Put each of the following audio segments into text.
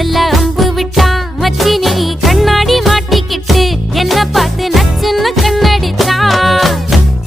கட்டி அம்பு விட்டா மச்சி நீ கண்ணாடி மாட்டிக்கிட்டு என்ன பார்த்து நச்சுன்னு கண்ணடிச்சா?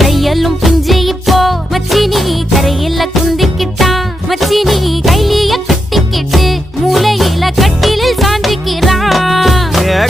கையெல்லும் பிஞ்சு இப்போ மச்சி நீ கரையில குந்திக்கிட்டா? மச்சி நீ கைலிய கட்டிக்கிட்டு மூலையில கட்டிலில் சாஞ்சிக்கிறா?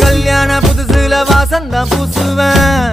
கல்யாண புதுசுல வாசந்தான் பூசுவேன்.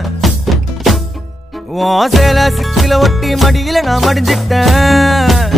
சேல சிக்கில ஒட்டி மடியில நான் மடிஞ்சிட்டேன்.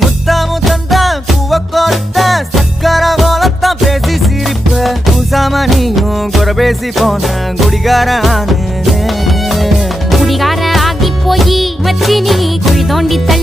முத்தா முத்தந்தான் பூவ கோர்த்த நான் பேசி சிரிப்ப பூசாம நீயும் குறை பேசி போன குடிகார ஆனு. குடிகார ஆகி போய் வச்சு நீ குழி தோண்டித்த